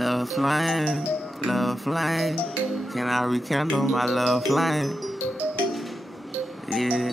love flame, love flame. Can I rekindle my love flame? Yeah.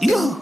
Yo.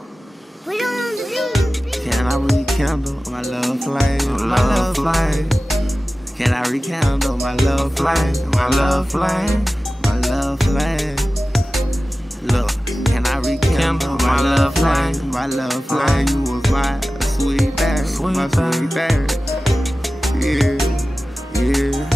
Can I rekindle my love flame, my love flame? Can I rekindle my love flame, my love flame, my love flame? My love flame? You was my sweet berry, my sweet berry. Yeah, yeah.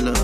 Look,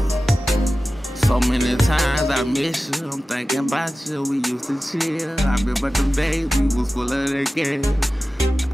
so many times I miss you. I'm thinking about you. We used to chill. I remember the days we was full of that gas.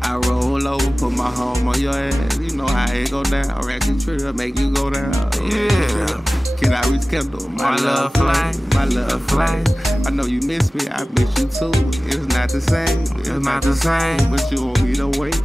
I roll over, put my home on your ass. You know how it go down. Ratchet Trill, make you go down. Yeah. Can I rekindle my, My love flame, My love flame. I know you miss me. I miss you too. It's not the same. It's, not the same. But you want me to wait.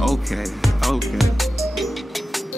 Okay, okay.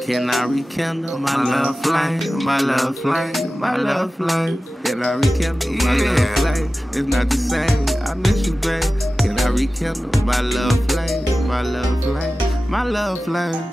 Can I rekindle my, My love flame? My love flame, my love flame. Can I rekindle my Yeah. love flame? It's not the same. I miss you, babe. Can I rekindle my love flame? My love flame, my love flame.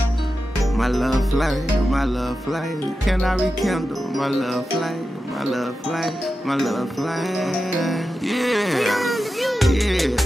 My love flame, my love flame. Can I rekindle my love flame? My love flame, my love flame. Yeah. Yeah.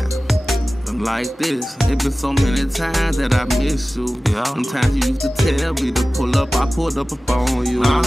I'm like this. It been so many times that I miss you. Yeah. Sometimes you used to tell me to pull up, I pulled up upon you. Uh.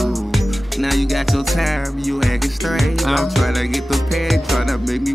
Now you got your time, you acting strange. I'm Uh. trying to get the pay, trying to make me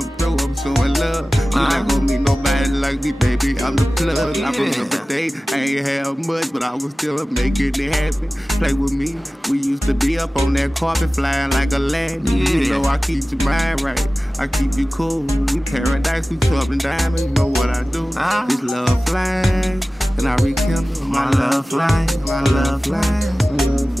baby. I'm the plug. I Yeah. remember days I ain't have much, but I was still making it happen. Play with me. We used to be up on that carpet flying like Aladdin. You know I keep your mind right. I keep you cool. We paradise, we trouble diamonds. You know what I do? Uh. This love flame. And I rekindle my. My love flame. My love flame.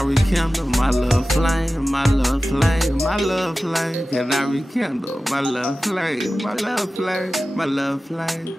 Can I rekindle my love flame, my love flame, my love flame? Can I rekindle my love flame, my love flame, my love flame?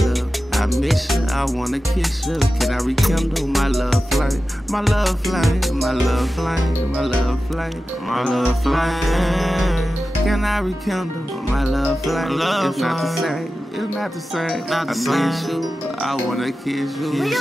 Love, I miss you, I wanna kiss you. Can I rekindle my love flame, my love flame, my love flame, my love flame, my love flame? Can I rekindle my love flame? love it's not the same. It's not the same. Not the I miss you. I wanna kiss you. Kiss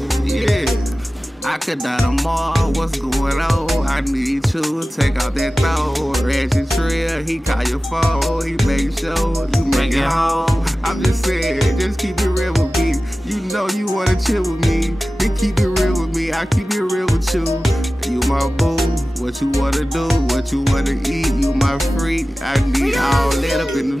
Yeah. I could die tomorrow. What's going on? I need you. Take out that thought. Ratchet Trill. He call your phone. He make sure you make it home. I'm just saying, just keep it real with me. You know you wanna chill with me. Then keep it real with me. I keep it real with you. My boo. What you wanna do? What you wanna eat? You my freak. I need all that up in them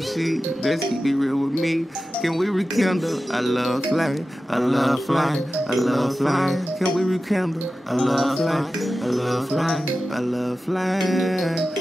sheets. Just keep it real with me. Can we rekindle? I love flying. I love flying. I love flying. Can we rekindle? I love flying. I love flying. I love. Yeah.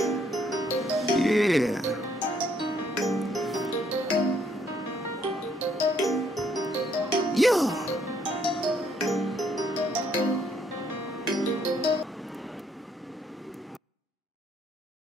Yeah.